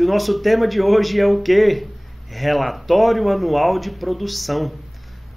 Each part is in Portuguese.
E o nosso tema de hoje é o que? Relatório anual de produção.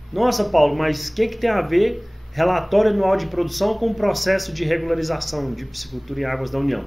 Nossa, Paulo, mas o que, que tem a ver relatório anual de produção com o processo de regularização de piscicultura em águas da União?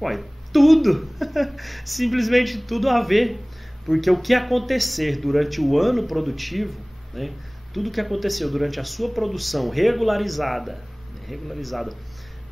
Uai, tudo! Simplesmente tudo a ver. Porque o que acontecer durante o ano produtivo, né, tudo que aconteceu durante a sua produção regularizada, né, regularizada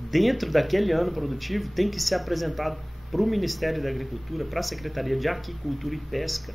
dentro daquele ano produtivo, tem que ser apresentado para o Ministério da Agricultura, para a Secretaria de Aquicultura e Pesca,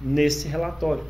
nesse relatório.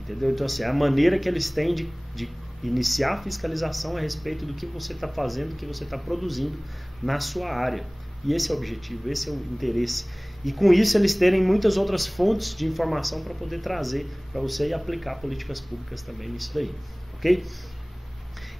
Entendeu? Então, assim, a maneira que eles têm de, de iniciar a fiscalização a respeito do que você está fazendo, do que você está produzindo na sua área. E esse é o objetivo, esse é o interesse. E com isso eles terem muitas outras fontes de informação para poder trazer para você e aplicar políticas públicas também nisso daí. Ok?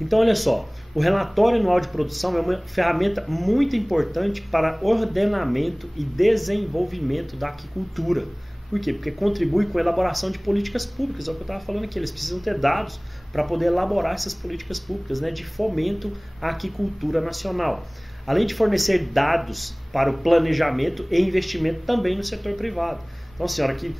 Então, olha só, o relatório anual de produção é uma ferramenta muito importante para ordenamento e desenvolvimento da aquicultura. Por quê? Porque contribui com a elaboração de políticas públicas. É o que eu estava falando aqui. Eles precisam ter dados para poder elaborar essas políticas públicas né, de fomento à aquicultura nacional além de fornecer dados para o planejamento e investimento também no setor privado. Então, senhora, que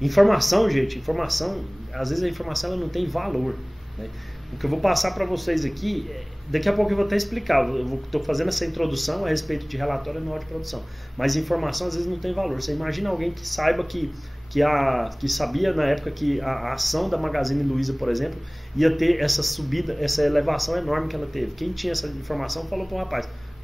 informação, gente, informação, às vezes a informação ela não tem valor. Né? O que eu vou passar para vocês aqui, daqui a pouco eu vou até explicar. Eu estou fazendo essa introdução a respeito de relatório anual de produção. Mas informação às vezes não tem valor. Você imagina alguém que saiba que que, a, que sabia na época que a, a ação da Magazine Luiza, por exemplo, ia ter essa subida, essa elevação enorme que ela teve. Quem tinha essa informação falou para o rapaz: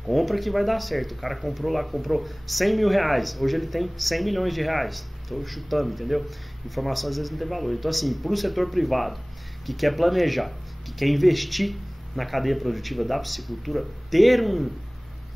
Compra que vai dar certo. O cara comprou lá, comprou 100 mil reais. Hoje ele tem 100 milhões de reais. Estou chutando, entendeu? Informação às vezes não tem valor. Então, assim, para o setor privado que quer planejar, que quer investir na cadeia produtiva da piscicultura, ter um,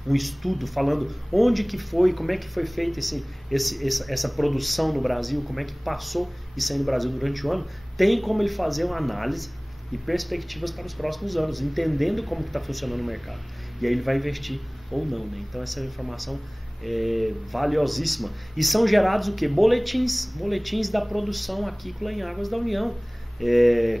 um estudo falando onde que foi, como é que foi feita esse, esse, essa, essa produção no Brasil, como é que passou isso aí no Brasil durante o ano, tem como ele fazer uma análise e perspectivas para os próximos anos, entendendo como está funcionando o mercado e aí ele vai investir ou não. Né? Então essa é uma informação é, valiosíssima. E são gerados o que? Boletins, boletins da produção aquícola em águas da União, é,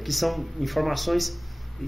que são informações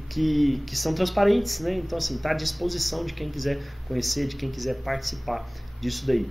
que, que são transparentes, né? Então assim, está à disposição de quem quiser conhecer, de quem quiser participar disso daí.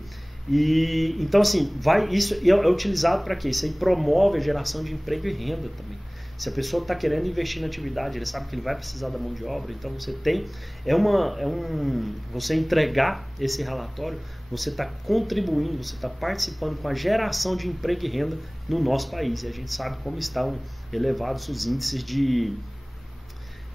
E então assim, vai isso é, é utilizado para quê? Isso aí promove a geração de emprego e renda também. Se a pessoa está querendo investir na atividade, ele sabe que ele vai precisar da mão de obra, então você tem é uma é um você entregar esse relatório, você está contribuindo, você está participando com a geração de emprego e renda no nosso país. E a gente sabe como estão elevados os índices de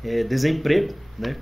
é, desemprego, né?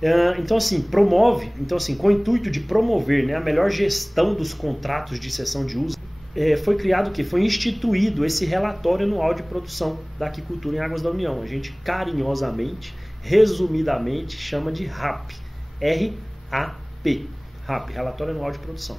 É, então assim promove, então assim com o intuito de promover né, a melhor gestão dos contratos de cessão de uso é, foi criado o que? Foi instituído esse relatório anual de produção da aquicultura em águas da União. A gente carinhosamente, resumidamente, chama de RAP. R-A-P. RAP, Relatório Anual de Produção.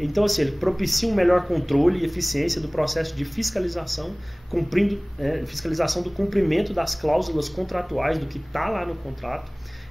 Então, assim, ele propicia um melhor controle e eficiência do processo de fiscalização, cumprindo é, fiscalização do cumprimento das cláusulas contratuais, do que está lá no contrato,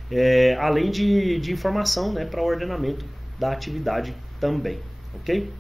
é, além de, de informação né, para o ordenamento da atividade também. Ok?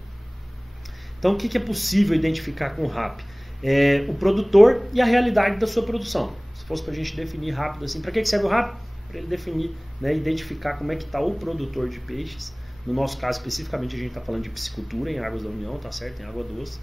Então, o que, é possível identificar com o RAP? É, o produtor e a realidade da sua produção. Se fosse para a gente definir rápido assim, para que, que serve o RAP? Para ele definir, né, identificar como é que está o produtor de peixes. No nosso caso, especificamente, a gente está falando de piscicultura em águas da União, tá certo? Em água doce.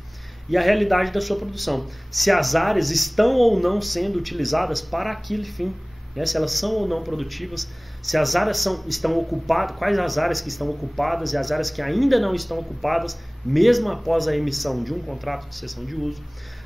E a realidade da sua produção. Se as áreas estão ou não sendo utilizadas para aquele fim. Né? Se elas são ou não produtivas, se as áreas são, estão ocupadas, quais as áreas que estão ocupadas e as áreas que ainda não estão ocupadas, mesmo após a emissão de um contrato de cessão de uso.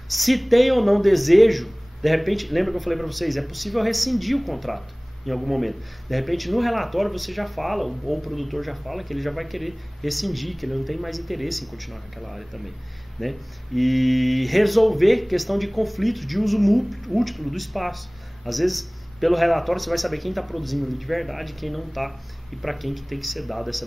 Se tem ou não desejo, de repente, lembra que eu falei para vocês, é possível rescindir o contrato em algum momento. De repente, no relatório você já fala, ou o produtor já fala que ele já vai querer rescindir, que ele não tem mais interesse em continuar com aquela área também. Né? E resolver questão de conflitos de uso múltiplo do espaço. Às vezes pelo relatório você vai saber quem está produzindo ali de verdade, quem não está e para quem que tem que ser dada essa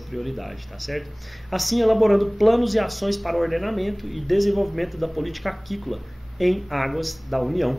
prioridade, tá certo? Assim, elaborando planos e ações para o ordenamento e desenvolvimento da política aquícola em águas da União,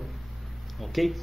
ok?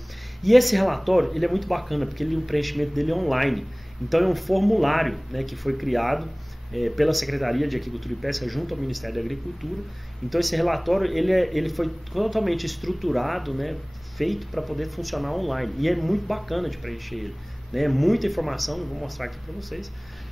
E esse relatório ele é muito bacana porque ele, o preenchimento dele é online. Então é um formulário né, que foi criado é, pela Secretaria de Agricultura e Pesca junto ao Ministério da Agricultura. Então esse relatório ele, é, ele foi totalmente estruturado, né, feito para poder funcionar online. E é muito bacana de preencher ele. Né? Muita informação, vou mostrar aqui para vocês.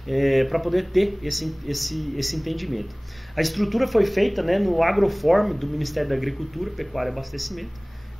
é, para poder ter esse, esse, esse entendimento. A estrutura foi feita né, no Agroform do Ministério da Agricultura, Pecuária e Abastecimento,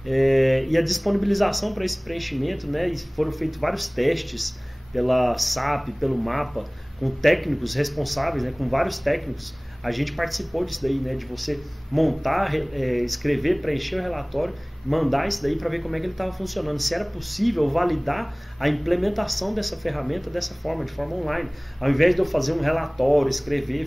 é, e a disponibilização para esse preenchimento, né, foram feitos vários testes pela SAP, pelo MAPA, com técnicos responsáveis, né, com vários técnicos. A gente participou disso daí, né, de você montar, é, escrever, preencher o relatório, mandar isso daí para ver como é que ele estava funcionando, se era possível validar a implementação dessa ferramenta dessa forma, de forma online. Ao invés de eu fazer um relatório, escrever,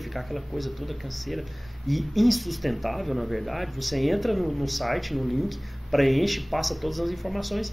ficar aquela coisa toda canseira e insustentável, na verdade, você entra no, no site, no link, preenche, passa todas as informações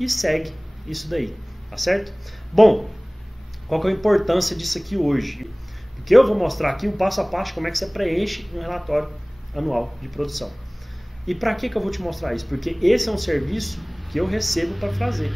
e segue isso daí, tá certo? Bom, qual é a importância disso aqui hoje? Porque eu vou mostrar aqui o passo a passo como é que você preenche um relatório anual de produção. E para que, que eu vou te mostrar isso? Porque esse é um serviço que eu recebo para fazer.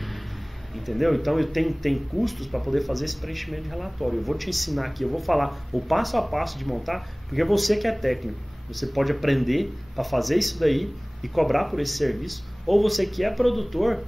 Entendeu? Então eu tenho, tenho custos para poder fazer esse preenchimento de relatório. Eu vou te ensinar aqui, eu vou falar o passo a passo de montar, porque você que é técnico, você pode aprender para fazer isso daí e cobrar por esse serviço, ou você que é produtor,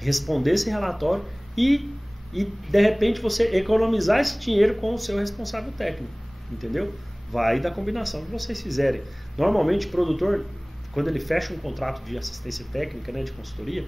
responder esse relatório e e de repente você economizar esse dinheiro com o seu responsável técnico, entendeu? Vai da combinação que vocês fizerem. Normalmente o produtor, quando ele fecha um contrato de assistência técnica, né, de consultoria,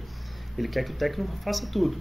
ele quer que o técnico faça tudo.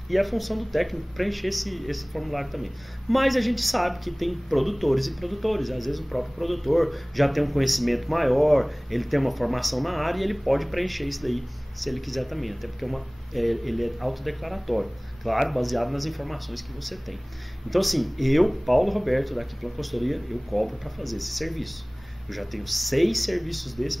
E é a função do técnico preencher esse, esse formulário também. Mas a gente sabe que tem produtores e produtores. Às vezes o próprio produtor já tem um conhecimento maior, ele tem uma formação na área e ele pode preencher isso daí se ele quiser também. Até porque é uma, é, ele é autodeclaratório. Claro, baseado nas informações que você tem. Então, assim, eu, Paulo Roberto, daqui pela consultoria, eu cobro para fazer esse serviço. Eu já tenho seis serviços desses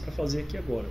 para fazer aqui agora.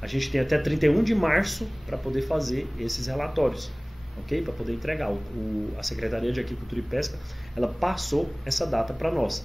A gente tem até 31 de março para poder fazer esses relatórios, ok? Para poder entregar. O, o, a Secretaria de Agricultura e Pesca, ela passou essa data para nós.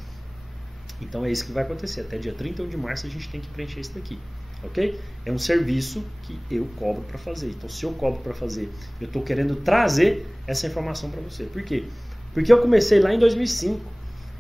Então é isso que vai acontecer. Até dia 31 de março a gente tem que preencher isso daqui ok? É um serviço que eu cobro para fazer. Então, se eu cobro para fazer, eu estou querendo trazer essa informação para você. Por quê? Porque eu comecei lá em 2005,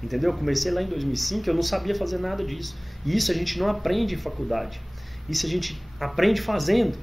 entendeu? Eu comecei lá em 2005, eu não sabia fazer nada disso. E isso a gente não aprende em faculdade. Isso a gente aprende fazendo,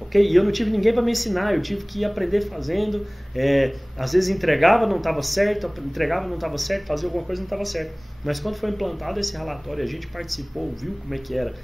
ok? E eu não tive ninguém para me ensinar, eu tive que aprender fazendo. É, às vezes entregava, não estava certo, entregava, não estava certo, fazia alguma coisa, não estava certo. Mas quando foi implantado esse relatório, a gente participou, viu como é que era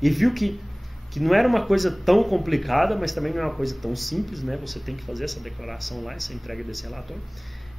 e viu que, que não era uma coisa tão complicada, mas também não é uma coisa tão simples, né? Você tem que fazer essa declaração lá, essa entrega desse relatório.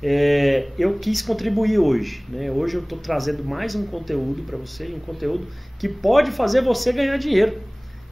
É, eu quis contribuir hoje. Né? Hoje eu estou trazendo mais um conteúdo para você, um conteúdo que pode fazer você ganhar dinheiro.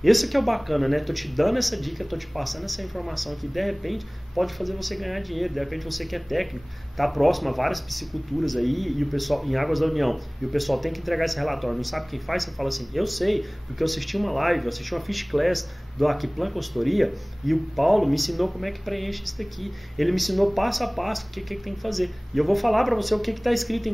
Esse que é o bacana, né? Tô te dando essa dica, tô te passando essa informação que de repente pode fazer você ganhar dinheiro. De repente você que é técnico, tá próximo a várias pisciculturas aí e o pessoal em Águas da União, e o pessoal tem que entregar esse relatório, não sabe quem faz, você fala assim: "Eu sei, porque eu assisti uma live, eu assisti uma fish class do Aquiplan Consultoria e o Paulo me ensinou como é que preenche isso daqui. Ele me ensinou passo a passo o que, que tem que fazer. E eu vou falar para você o que está escrito em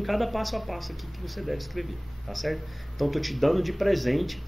cada passo a passo aqui que você deve escrever, tá certo? Então tô te dando de presente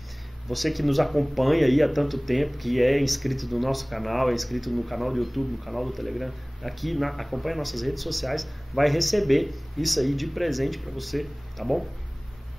você que nos acompanha aí há tanto tempo, que é inscrito no nosso canal, é inscrito no canal do YouTube, no canal do Telegram, aqui na, acompanha nossas redes sociais, vai receber isso aí de presente para você, tá bom?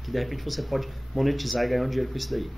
Que de repente você pode monetizar e ganhar um dinheiro com isso daí.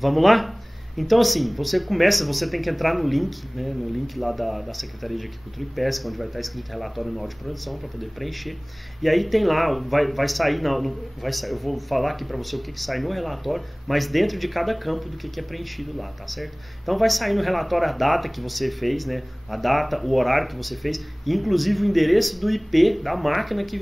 Vamos lá? Então, assim, você começa, você tem que entrar no link, né, no link lá da, da Secretaria de Agricultura e Pesca, onde vai estar escrito relatório anual de produção para poder preencher. E aí tem lá, vai, vai sair, na, no, vai sair, eu vou falar aqui para você o que, que sai no relatório, mas dentro de cada campo do que, que é preenchido lá, tá certo? Então vai sair no relatório a data que você fez, né, a data, o horário que você fez, inclusive o endereço do IP da máquina que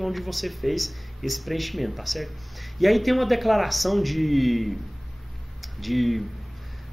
onde você fez esse preenchimento, tá certo? E aí tem uma declaração de de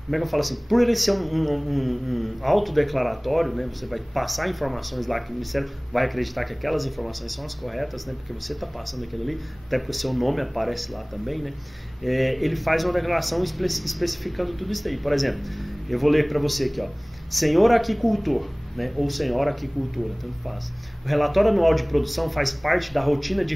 como é que eu falo assim, por ele ser um, um, um, um autodeclaratório, né, você vai passar informações lá que o Ministério vai acreditar que aquelas informações são as corretas, né, porque você está passando aquilo ali, até porque o seu nome aparece lá também, né, é, ele faz uma declaração espe especificando tudo isso aí. Por exemplo, eu vou ler para você aqui, ó, senhor aquicultor, né, ou senhora aquicultora, tanto faz. O relatório anual de produção faz parte da rotina de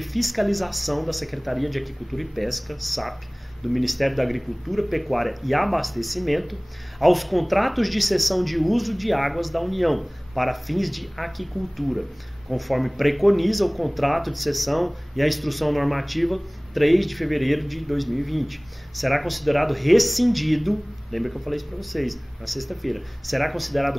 fiscalização da Secretaria de Aquicultura e Pesca, SAP, do Ministério da Agricultura, Pecuária e Abastecimento aos contratos de cessão de uso de águas da União para fins de aquicultura, conforme preconiza o contrato de cessão e a instrução normativa 3 de fevereiro de 2020. Será considerado rescindido, lembra que eu falei isso para vocês na sexta-feira, será considerado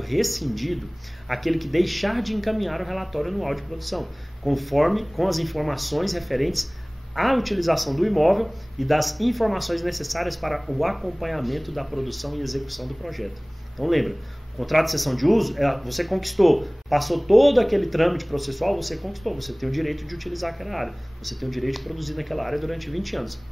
rescindido aquele que deixar de encaminhar o relatório anual de produção. conforme com as informações referentes à utilização do imóvel e das informações necessárias para o acompanhamento da produção e execução do projeto. Então lembra, contrato de cessão de uso, você conquistou, passou todo aquele trâmite processual, você conquistou, você tem o direito de utilizar aquela área, você tem o direito de produzir naquela área durante 20 anos.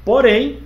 Porém,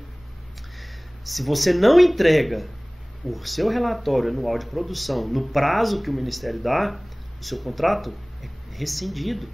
se você não entrega o seu relatório anual de produção no prazo que o Ministério dá, o seu contrato é rescindido.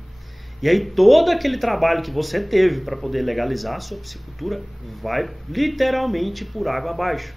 E aí todo aquele trabalho que você teve para poder legalizar a sua piscicultura vai literalmente por água abaixo.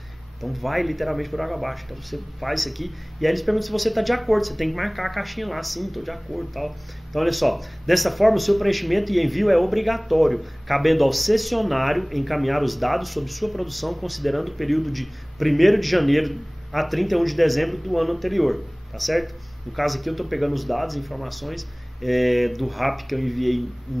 Então vai literalmente por água abaixo. Então você faz isso aqui e aí eles perguntam se você está de acordo. Você tem que marcar a caixinha lá, sim, estou de acordo tal. Então olha só, dessa forma o seu preenchimento e envio é obrigatório, cabendo ao cessionário encaminhar os dados sobre sua produção considerando o período de 1 de janeiro a 31 de dezembro do ano anterior, tá certo? No caso aqui eu estou pegando os dados, informações é, do RAP que eu enviei em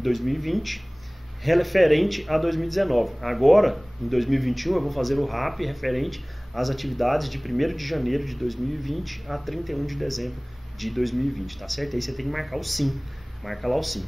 2020, referente a 2019. Agora, em 2021, eu vou fazer o RAP referente às atividades de 1 de janeiro de 2020 a 31 de dezembro de 2020, tá certo? Aí você tem que marcar o sim, marca lá o sim.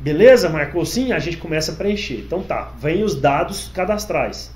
Beleza? Marcou sim? A gente começa a preencher. Então tá, vem os dados cadastrais.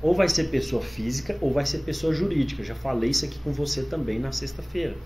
Ou vai ser pessoa física ou vai ser pessoa jurídica. Já falei isso aqui com você também na sexta-feira.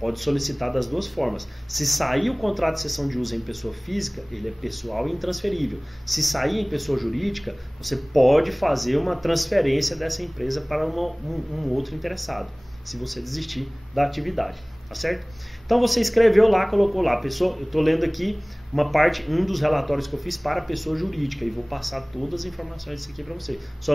Pode solicitar das duas formas. Se sair o contrato de cessão de uso em pessoa física, ele é pessoal e intransferível. Se sair em pessoa jurídica, você pode fazer uma transferência dessa empresa para uma, um, um outro interessado, se você desistir da atividade. Tá certo? Então você escreveu lá, colocou lá, pessoa, eu estou lendo aqui uma parte, um dos relatórios que eu fiz para pessoa jurídica e vou passar todas as informações disso aqui para você. Só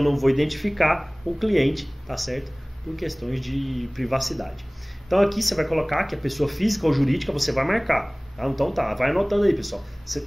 não vou identificar o cliente, tá certo? Por questões de privacidade. Então aqui você vai colocar que a pessoa física ou jurídica você vai marcar. Tá? Então tá, vai anotando aí, pessoal.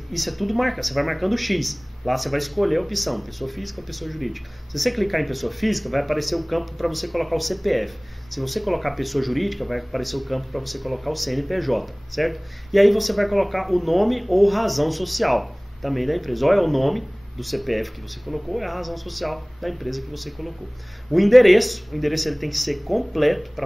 Isso é tudo marca, você vai marcando X. Lá você vai escolher a opção, pessoa física ou pessoa jurídica. Se você clicar em pessoa física, vai aparecer o campo para você colocar o CPF. Se você colocar pessoa jurídica, vai aparecer o campo para você colocar o CNPJ, certo? E aí você vai colocar o nome ou razão social também da empresa. Ou é o nome, do CPF que você colocou é a razão social da empresa que você colocou. O endereço, o endereço ele tem que ser completo para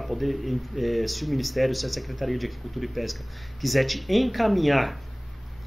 poder, eh, se o Ministério, se a Secretaria de Agricultura e Pesca quiser te encaminhar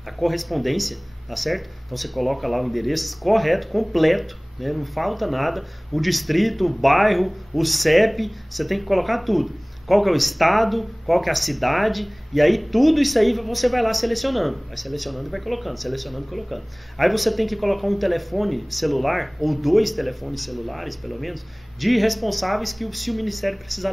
a correspondência, tá certo? Então você coloca lá o endereço correto, completo, né? não falta nada. O distrito, o bairro, o CEP, você tem que colocar tudo qual que é o estado, qual que é a cidade, e aí tudo isso aí você vai lá selecionando, vai selecionando e vai colocando, selecionando e colocando. Aí você tem que colocar um telefone celular, ou dois telefones celulares, pelo menos, de responsáveis que se o Ministério precisar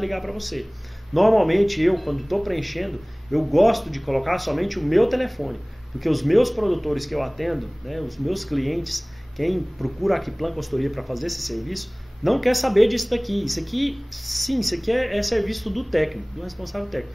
ligar para você. Normalmente eu, quando estou preenchendo, eu gosto de colocar somente o meu telefone, porque os meus produtores que eu atendo, né, os meus clientes, quem procura aqui Plan Consultoria para fazer esse serviço, não quer saber disso daqui. Isso aqui, sim, isso aqui é, é serviço do técnico, do responsável técnico.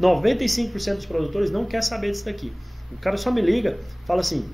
95% dos produtores não quer saber disso daqui. O cara só me liga, fala assim: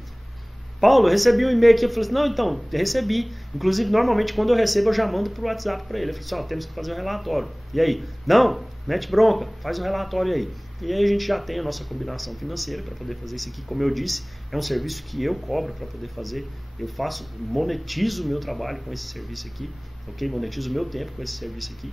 Paulo, recebi um e-mail aqui. Eu falei assim: não, então, recebi. Inclusive, normalmente, quando eu recebo, eu já mando por WhatsApp para ele. Eu falei assim: ó, temos que fazer um relatório. E aí? Não, mete bronca, faz um relatório aí. E aí a gente já tem a nossa combinação financeira para poder fazer isso aqui. Como eu disse, é um serviço que eu cobro para poder fazer. Eu faço, monetizo o meu trabalho com esse serviço aqui, ok? Monetizo o meu tempo com esse serviço aqui.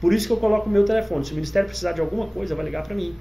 Por isso que eu coloco o meu telefone. Se o Ministério precisar de alguma coisa, vai ligar para mim.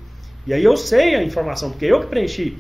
E aí eu sei a informação, porque eu que preenchi.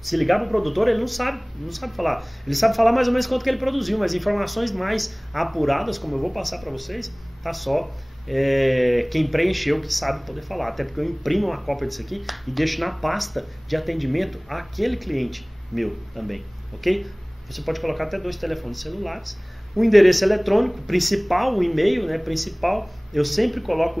Se ligar para o produtor, ele não sabe, não sabe falar. Ele sabe falar mais ou menos quanto que ele produziu, mas informações mais apuradas, como eu vou passar para vocês, tá só é, quem preencheu que sabe poder falar. Até porque eu imprimo uma cópia disso aqui e deixo na pasta de atendimento àquele cliente meu também, ok? Você pode colocar até dois telefones celulares. O endereço eletrônico principal, o e-mail né, principal, eu sempre coloco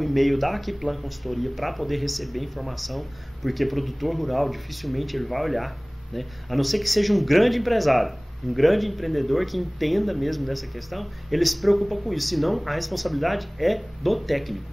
o e-mail da Aquiplan Consultoria para poder receber informação, porque produtor rural dificilmente ele vai olhar, né? a não ser que seja um grande empresário um grande empreendedor que entenda mesmo dessa questão, ele se preocupa com isso. Senão, a responsabilidade é do técnico.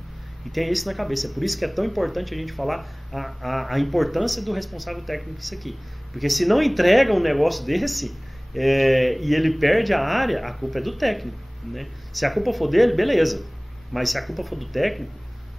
E tem isso na cabeça. É por isso que é tão importante a gente falar a, a, a importância do responsável técnico isso aqui. Porque se não entrega um negócio desse é, e ele perde a área, a culpa é do técnico. Né? Se a culpa for dele, beleza. Mas se a culpa for do técnico,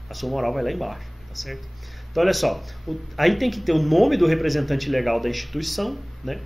a sua moral vai lá embaixo. Tá certo? Então, olha só. O, aí tem que ter o nome do representante legal da instituição, né?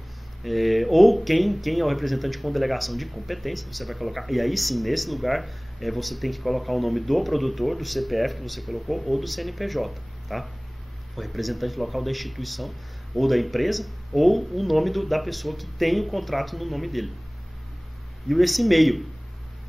É, ou quem, quem é o representante com delegação de competência, você vai colocar, e aí sim, nesse lugar, é, você tem que colocar o nome do produtor, do CPF que você colocou, ou do CNPJ, tá? o representante local da instituição ou da empresa, ou o nome do, da pessoa que tem o contrato no nome dele. E esse e-mail,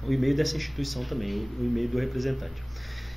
o e-mail dessa instituição também, o, o e-mail do representante.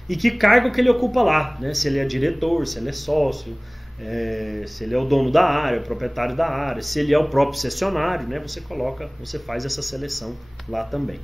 E que cargo que ele ocupa lá, né? se ele é diretor, se ele é sócio, é, se ele é o dono da área, o proprietário da área, se ele é o próprio cessionário, né? você coloca, você faz essa seleção lá também.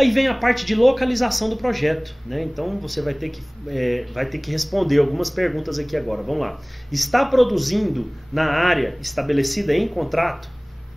Aí vem a parte de localização do projeto, né? Então você vai ter que, é, vai ter que responder algumas perguntas aqui agora. Vamos lá. Está produzindo na área estabelecida em contrato?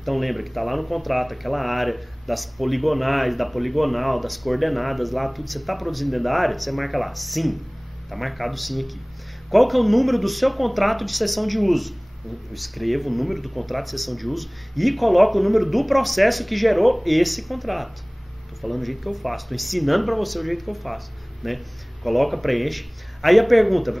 Então lembra que está lá no contrato, aquela área das poligonais, da poligonal, das coordenadas lá, tudo. Você está produzindo dentro da área? Você marca lá, sim. Está marcado sim aqui. Qual que é o número do seu contrato de sessão de uso? Eu escrevo o número do contrato de sessão de uso e coloco o número do processo que gerou esse contrato. Estou falando do jeito que eu faço, estou ensinando para você o jeito que eu faço. Né? Coloca, preenche. Aí a pergunta, a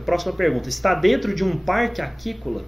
próxima pergunta, está dentro de um parque aquícola?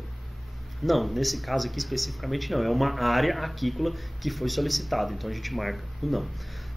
Não, nesse caso aqui especificamente não. É uma área aquícola que foi solicitada. Então a gente marca o não.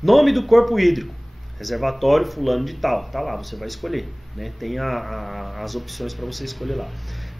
Nome do corpo hídrico. Reservatório fulano de tal. Tá lá, você vai escolher. Né? Tem a, a, as opções para você escolher lá.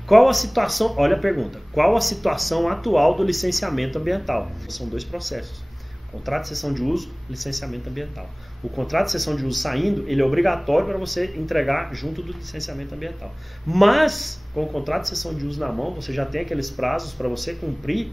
Qual a situação? Olha a pergunta. Qual a situação atual do licenciamento ambiental? São dois processos. Contrato de cessão de uso, licenciamento ambiental. O contrato de cessão de uso saindo, ele é obrigatório para você entregar junto do licenciamento ambiental. Mas, com o contrato de cessão de uso na mão, você já tem aqueles prazos para você cumprir,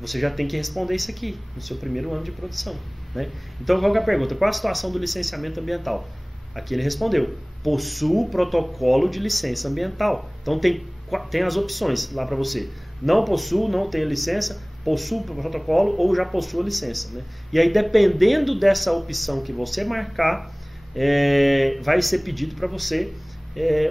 você já tem que responder isso aqui, no seu primeiro ano de produção. Né? Então, qual é a pergunta? Qual a situação do licenciamento ambiental? Aqui ele respondeu: possuo protocolo de licença ambiental. Então, tem, tem as opções lá para você. Não possuo, não tenho licença, possui o protocolo ou já possui a licença. Né? E aí, dependendo dessa opção que você marcar, é, vai ser pedido para você é,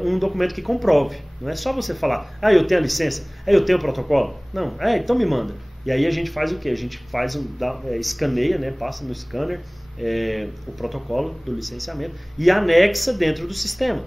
um documento que comprove. Não é só você falar, ah, eu tenho a licença, ah, eu tenho o protocolo. Não, é, então me manda. E aí a gente faz o que? A gente faz um, dá, é, escaneia, né, passa no scanner é, o protocolo do licenciamento e anexa dentro do sistema.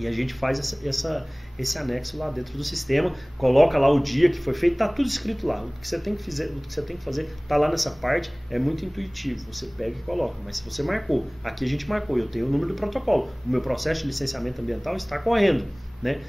E a gente faz essa, essa, esse anexo lá dentro do sistema, coloca lá o dia que foi feito, tá tudo escrito lá. O que você tem que fazer, o que você tem que fazer tá lá nessa parte, é muito intuitivo. Você pega e coloca. Mas se você marcou, aqui a gente marcou, eu tenho o número do protocolo. O meu processo de licenciamento ambiental está correndo, né?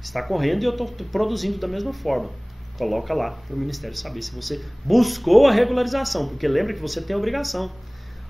Está correndo e eu estou produzindo da mesma forma. Coloca lá para o Ministério saber se você buscou a regularização, porque lembra que você tem a obrigação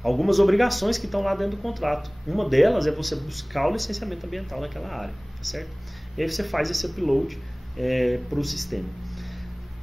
algumas obrigações que estão lá dentro do contrato. Uma delas é você buscar o licenciamento ambiental naquela área, tá certo? E aí você faz esse upload é, para o sistema.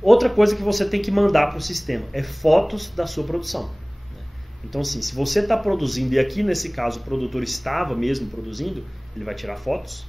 Outra coisa que você tem que mandar para o sistema é fotos da sua produção. Né? Então, assim, se você está produzindo, e aqui nesse caso o produtor estava mesmo produzindo, ele vai tirar fotos.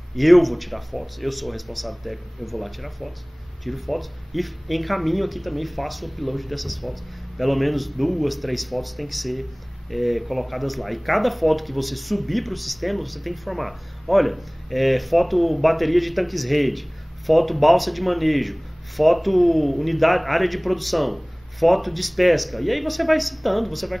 Eu vou tirar fotos, eu sou o responsável técnico, eu vou lá tirar fotos, tiro fotos e encaminho aqui também, faço o upload dessas fotos pelo menos duas, três fotos tem que ser é, colocadas lá. E cada foto que você subir para o sistema, você tem que informar. Olha, é, foto bateria de tanques rede, foto balsa de manejo, foto unidade, área de produção, foto despesca. E aí você vai citando, você vai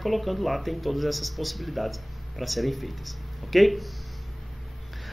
colocando lá, tem todas essas possibilidades para serem feitas. Ok?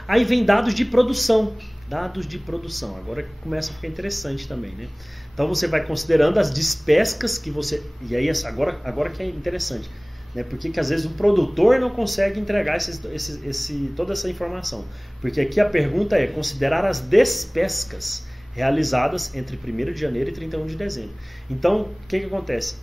Aí vem dados de produção. Dados de produção. Agora começa a ficar interessante também, né? Então você vai considerando as despescas que você. E aí agora, agora que é interessante. Né? Porque que às vezes o produtor não consegue entregar esses, esse, esse, toda essa informação. Porque aqui a pergunta é considerar as despesas realizadas entre 1 de janeiro e 31 de dezembro. Então, o que, que acontece?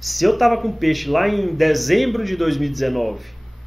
Se eu estava com peixe lá em dezembro de 2019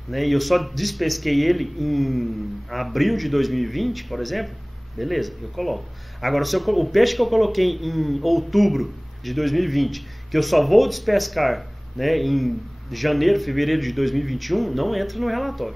né, e eu só despesquei ele em abril de 2020, por exemplo, beleza, eu coloco. Agora, se eu, o peixe que eu coloquei em outubro de 2020, que eu só vou despescar né, em janeiro, fevereiro de 2021, não entra no relatório.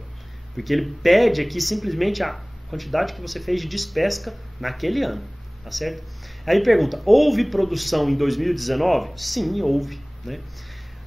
Porque ele pede aqui simplesmente a quantidade que você fez de despesca naquele ano. Tá certo? Aí pergunta: houve produção em 2019? Sim, houve. Né?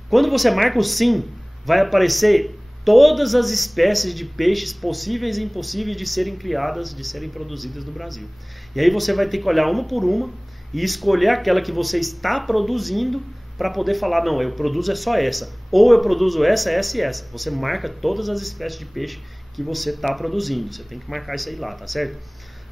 Quando você marca o sim, vai aparecer todas as espécies de peixes possíveis e impossíveis de serem criadas, de serem produzidas no Brasil. E aí você vai ter que olhar uma por uma e escolher aquela que você está produzindo para poder falar, não, eu produzo é só essa. Ou eu produzo essa, essa e essa. Você marca todas as espécies de peixe que você está produzindo. Você tem que marcar isso aí lá, tá certo?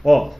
Ó,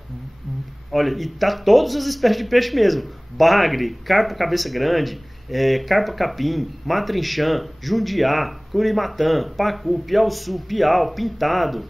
olha, e tá todas as espécies de peixe mesmo. Bagre, carpo cabeça grande, é, carpa capim, matrinchã, jundiá, curimatã, pacu, piauçu, piau, pintado,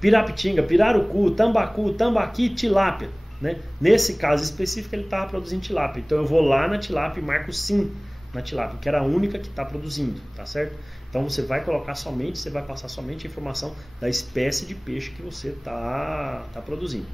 pirapitinga, pirarucu, tambacu, tambaqui, tilápia. Né? Nesse caso específico, ele estava produzindo tilápia. Então eu vou lá na tilápia e marco sim na tilápia, que era a única que está produzindo, tá certo? Então você vai colocar somente, você vai passar somente a informação da espécie de peixe que você está tá produzindo.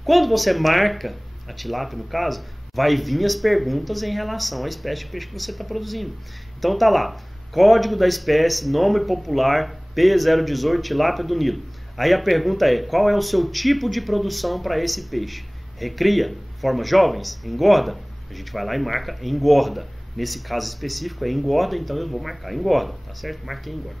Quando você marca a tilápia, no caso, vai vir as perguntas em relação à espécie de peixe que você está produzindo. Então tá lá, código da espécie, nome popular, P018, tilápia do Nilo. Aí a pergunta é, qual é o seu tipo de produção para esse peixe? Recria, forma jovens, engorda? A gente vai lá e marca engorda. Nesse caso específico é engorda, então eu vou marcar engorda, tá certo? Marquei engorda.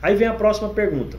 Aí vem a próxima pergunta.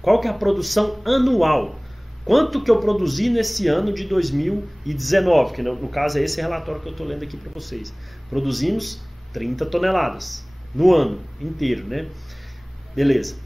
Qual que é a produção anual? Quanto que eu produzi nesse ano de 2019? Que no, caso é esse relatório que eu estou lendo aqui para vocês. Produzimos 30 toneladas no ano inteiro, né? Beleza.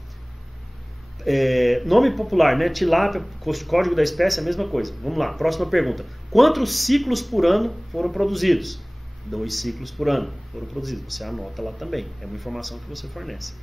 É, nome popular, né? Tilápia, código da espécie, a mesma coisa. Vamos lá, próxima pergunta. Quantos ciclos por ano foram produzidos? Dois ciclos por ano foram produzidos. Você anota lá também. É uma informação que você fornece.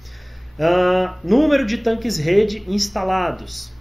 Uh, número de tanques rede instalados.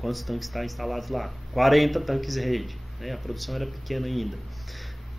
Quantos tanques estão instalados lá? 40 tanques rede. Né? A produção era pequena ainda.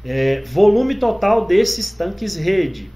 É, volume total desses tanques rede: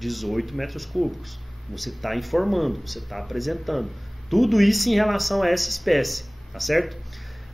18 metros cúbicos. Você está informando, você está apresentando. Tudo isso em relação a essa espécie, tá certo?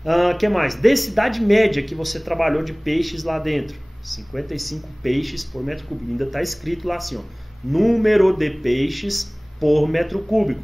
O uh, que mais? Densidade média que você trabalhou de peixes lá dentro. 55 peixes por metro cúbico. Ainda está escrito lá assim, ó, número de peixes por metro cúbico.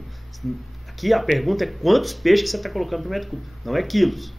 Aqui a pergunta é quantos peixes você está colocando por metro cúbico, não é quilos.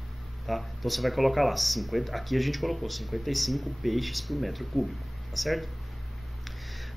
Tá? Então você vai colocar lá, 50, aqui a gente colocou 55 peixes por metro cúbico, tá certo?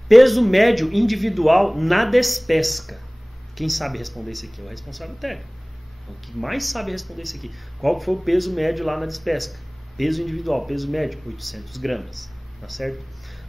Peso médio individual na despesca. Quem sabe responder isso aqui é o responsável técnico. O que mais sabe responder isso aqui. Qual foi o peso médio lá na despesca? Peso individual, peso médio, 800 gramas. Tá certo?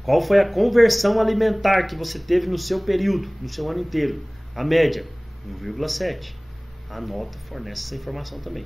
Qual foi a conversão alimentar que você teve no seu período, no seu ano inteiro? A média, 1,7. A nota fornece essa informação também.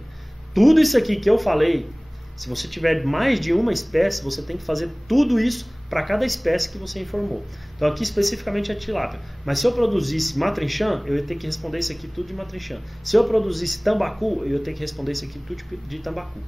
Tudo isso aqui que eu falei, se você tiver mais de uma espécie, você tem que fazer tudo isso para cada espécie que você informou. Então aqui especificamente é tilápia. Mas se eu produzisse matrinchã, eu ia ter que responder isso aqui tudo de matrinchã. Se eu produzisse tambacu, eu ia ter que responder isso aqui tudo de tambacu.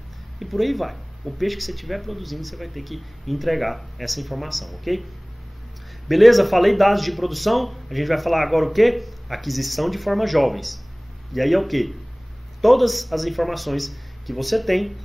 E por aí vai. O peixe que você estiver produzindo, você vai ter que entregar essa informação, ok? Beleza? Falei dados de produção. A gente vai falar agora o que? Aquisição de formas jovens. E aí é o que? Todas as informações que você tem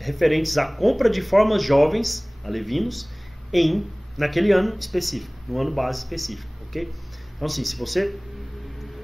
referentes à compra de formas jovens, alevinos, em naquele ano específico, no ano base específico, ok? Então assim, se você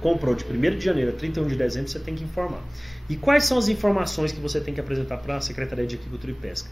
comprou de 1 de janeiro a 31 de dezembro, você tem que informar. E quais são as informações que você tem que apresentar para a Secretaria de Agricultura e Pesca?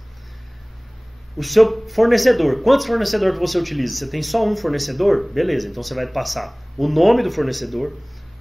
O seu fornecedor, quantos fornecedores que você utiliza? Você tem só um fornecedor? Beleza, então você vai passar o nome do fornecedor,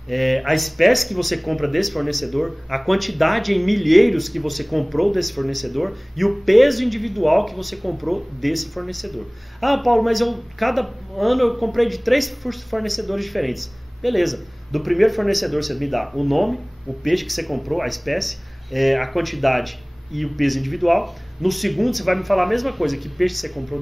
é, a espécie que você compra desse fornecedor, a quantidade em milheiros que você comprou desse fornecedor e o peso individual que você comprou desse fornecedor. Ah, Paulo, mas eu cada ano eu comprei de três fornecedores diferentes. Beleza. Do primeiro fornecedor você me dá o nome, o peixe que você comprou, a espécie, é, a quantidade e o peso individual. No segundo você vai me falar a mesma coisa, que peixe você comprou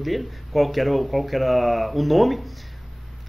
dele, qual que era, qual que era o nome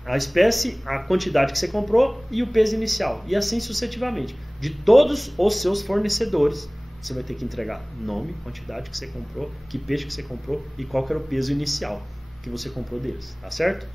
a espécie, a quantidade que você comprou e o peso inicial. E assim sucessivamente. De todos os seus fornecedores, você vai ter que entregar nome, quantidade que você comprou, que peixe que você comprou e qual era o peso inicial que você comprou deles. Tá certo?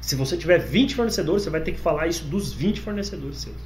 Se você tiver 20 fornecedores, você vai ter que falar isso dos 20 fornecedores seus.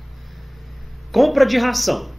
Compra de ração.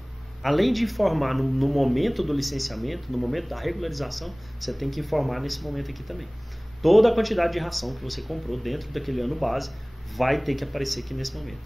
Além de informar no, no momento do licenciamento, no momento da regularização, você tem que informar nesse momento aqui também. Toda a quantidade de ração que você comprou dentro daquele ano base vai ter que aparecer aqui nesse momento.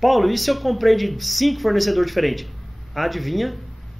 Paulo, e se eu comprei de cinco fornecedores diferentes? Adivinha?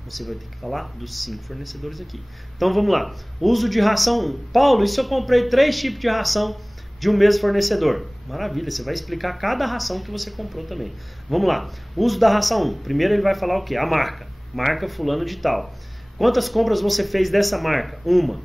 Você vai ter que falar dos cinco fornecedores aqui. Então vamos lá. Uso de ração 1. Paulo, e se eu comprei três tipos de ração de um mesmo fornecedor? Maravilha, você vai explicar cada ração que você comprou também. Vamos lá. Uso da ração 1. Primeiro ele vai falar o que? A marca. Marca fulano de tal. Quantas compras você fez dessa marca? Uma.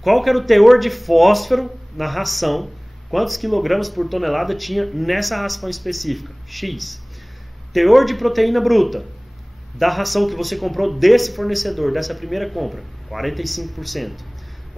Qual era o teor de fósforo na ração? Quantos quilogramas por tonelada tinha nessa ração específica? X. Teor de proteína bruta da ração que você comprou desse fornecedor, dessa primeira compra, 45%.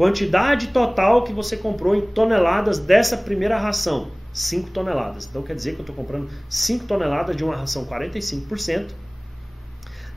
Quantidade total que você comprou em toneladas dessa primeira ração, 5 toneladas. Então quer dizer que eu estou comprando 5 toneladas de uma ração 45%,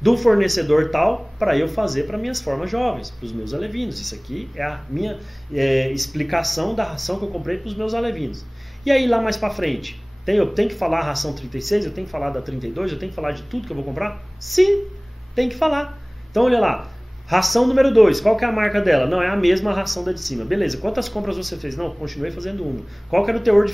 do fornecedor tal para eu fazer para minhas formas jovens, para os meus alevinos. Isso aqui é a minha é, explicação da ração que eu comprei para os meus alevinos. E aí lá mais para frente, tem, eu tenho que falar a ração 36, eu tenho que falar da 32, eu tenho que falar de tudo que eu vou comprar? Sim, tem que falar. Então olha lá, Ração número 2, qual que é a marca dela? Não, é a mesma ração da de cima. Beleza, quantas compras você fez? Não, continuei fazendo uma. Qual que era o teor de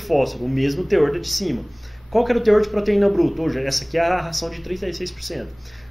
fósforo? O mesmo teor da de cima. Qual que era o teor de proteína bruta? Hoje, essa aqui é a ração de 36%.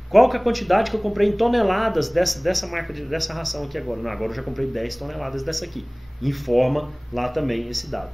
Qual que é a quantidade que eu comprei em toneladas dessa, dessa marca, de, dessa ração aqui agora? Não, agora eu já comprei 10 toneladas dessa aqui. Informa lá também esse dado.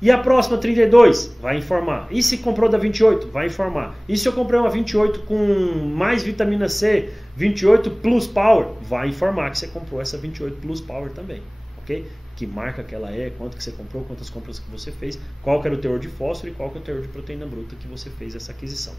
E a próxima 32? Vai informar. E se comprou da 28? Vai informar. E se eu comprei uma 28 com mais vitamina C, 28 Plus Power? Vai informar que você comprou essa 28 Plus Power também. Ok? Que marca que ela é, quanto que você comprou, quantas compras que você fez, qual que era o teor de fósforo e qual que é o teor de proteína bruta que você fez essa aquisição.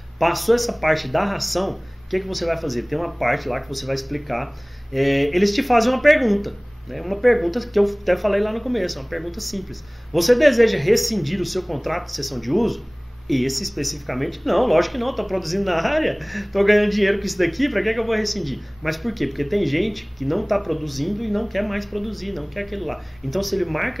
Passou essa parte da ração, o que, que você vai fazer? Tem uma parte lá que você vai explicar. É, eles te fazem uma pergunta. Né? Uma pergunta que eu até falei lá no começo, uma pergunta simples. Você deseja rescindir o seu contrato de sessão de uso? Esse especificamente, não, lógico que não, estou produzindo na área, estou ganhando dinheiro com isso daqui, para que, é que eu vou rescindir? Mas por quê? Porque tem gente que não está produzindo e não quer mais produzir, não quer aquilo lá. Então, se ele marca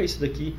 isso daqui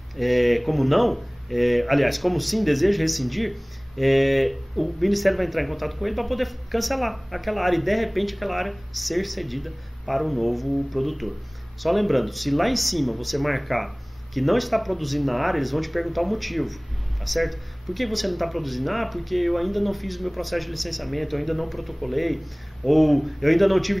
é, como não, é, aliás, como sim, deseja rescindir, é, o Ministério vai entrar em contato com ele para poder cancelar aquela área e de repente aquela área ser cedida para um novo produtor. Só lembrando, se lá em cima você marcar que não está produzindo na área, eles vão te perguntar o motivo, tá certo? Por que você não está produzindo? Ah, porque eu ainda não fiz o meu processo de licenciamento, eu ainda não protocolei, ou eu ainda não tive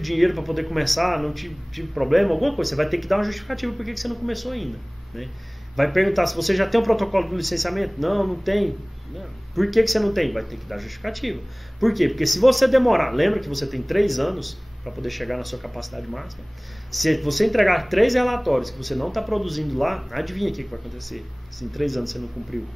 dinheiro para poder começar, não tive, tive, problema, alguma coisa. Você vai ter que dar uma justificativa por que você não começou ainda, né? Vai perguntar se você já tem um protocolo de licenciamento. Não, não tem. Não. Por que, que você não tem? Vai ter que dar justificativa. Por quê? Porque se você demorar, lembra que você tem três anos para poder chegar na sua capacidade máxima. Se você entregar três relatórios que você não está produzindo lá, adivinha o que, que vai acontecer? Se em três anos você não cumpriu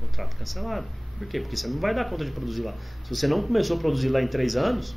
contrato cancelado. Por quê? Porque você não vai dar conta de produzir lá. Se você não começou a produzir lá em três anos,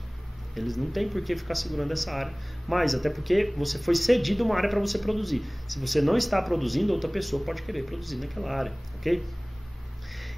eles não têm por que ficar segurando essa área. Mas até porque você foi cedido uma área para você produzir. Se você não está produzindo, outra pessoa pode querer produzir naquela área, ok?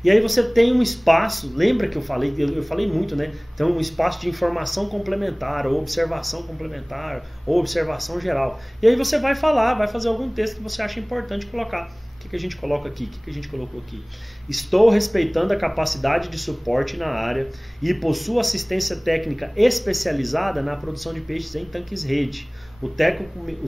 E aí você tem um espaço, lembra que eu falei, eu, falei muito, né? Então, um espaço de informação complementar, ou observação complementar, ou observação geral. E aí você vai falar, vai fazer algum texto que você acha importante colocar. O que, que a gente coloca aqui? O que, que a gente colocou aqui? Estou respeitando a capacidade de suporte na área e possuo assistência técnica especializada na produção de peixes em tanques rede. O técnico, o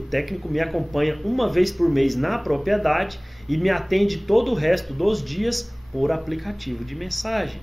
técnico me acompanha uma vez por mês na propriedade e me atende todo o resto dos dias por aplicativo de mensagem,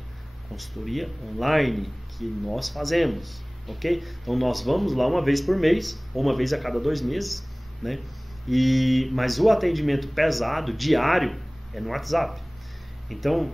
consultoria online que nós fazemos, ok? Então nós vamos lá uma vez por mês ou uma vez a cada dois meses, né? E mas o atendimento pesado diário é no WhatsApp. Então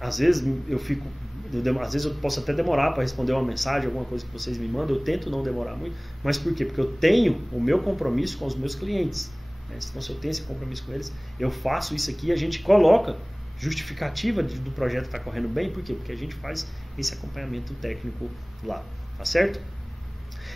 às vezes eu fico eu, às vezes eu posso até demorar para responder uma mensagem, alguma coisa que vocês me mandam, eu tento não demorar muito, mas por quê? Porque eu tenho o meu compromisso com os meus clientes. Né? Então, se eu tenho esse compromisso com eles, eu faço isso aqui a gente coloca justificativa do projeto estar tá correndo bem, por quê? Porque a gente faz esse acompanhamento técnico lá, tá certo?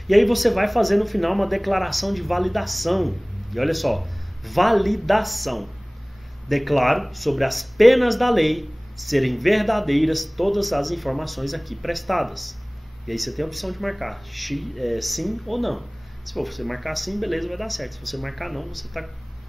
E aí você vai fazer no final uma declaração de validação. E olha só, validação. Declaro sobre as penas da lei serem verdadeiras todas as informações aqui prestadas. E aí você tem a opção de marcar é, sim ou não. Se você marcar sim, beleza, vai dar certo. Se você marcar não, você está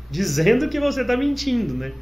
dizendo que você está mentindo, né?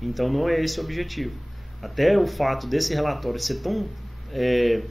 Então não é esse o objetivo. Até o fato desse relatório ser tão é,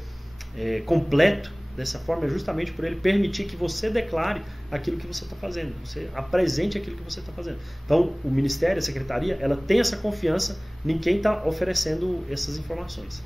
é, completo dessa forma é justamente por ele permitir que você declare aquilo que você está fazendo, você apresente aquilo que você está fazendo. Então, o Ministério, a Secretaria, ela tem essa confiança em quem está oferecendo essas informações.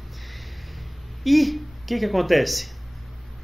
E o que, que acontece?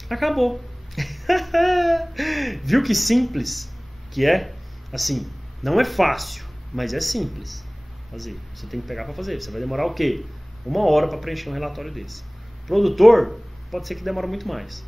Acabou. Viu que simples que é? Assim, não é fácil, mas é simples fazer. Você tem que pegar para fazer. Você vai demorar o quê? Uma hora para preencher um relatório desse. Produtor, pode ser que demore muito mais.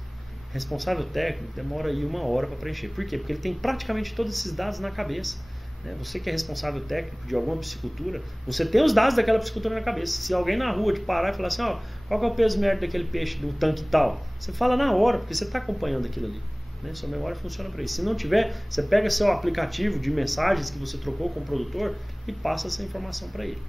Responsável técnico demora aí uma hora para preencher. Por quê? Porque ele tem praticamente todos esses dados na cabeça. Né? Você que é responsável técnico de alguma piscicultura, você tem os dados daquela piscicultura na cabeça. Se alguém na rua te parar e falar assim, ó, qual é o peso médio daquele peixe do tanque tal, você fala na hora, porque você está acompanhando aquilo ali. Né? Sua memória funciona para isso. Se não tiver, você pega seu aplicativo de mensagens que você trocou com o produtor e passa essa informação para ele.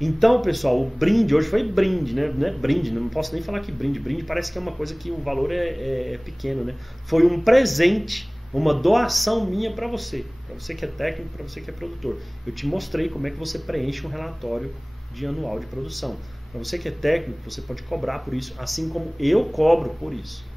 Então, pessoal, o brinde, hoje foi brinde, né? Não é brinde, não posso nem falar que brinde. Brinde parece que é uma coisa que o valor é, é, é pequeno, né? Foi um presente, uma doação minha para você. Para você que é técnico, para você que é produtor. Eu te mostrei como é que você preenche um relatório de anual de produção. Para você que é técnico, você pode cobrar por isso, assim como eu cobro por isso.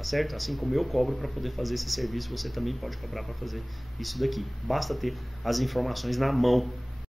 Tá certo? Assim como eu cobro para poder fazer esse serviço, você também pode cobrar para fazer isso daqui. Basta ter as informações na mão